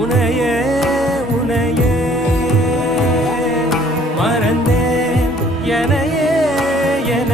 உனையே உனையே. மறந்தேன் எனையே என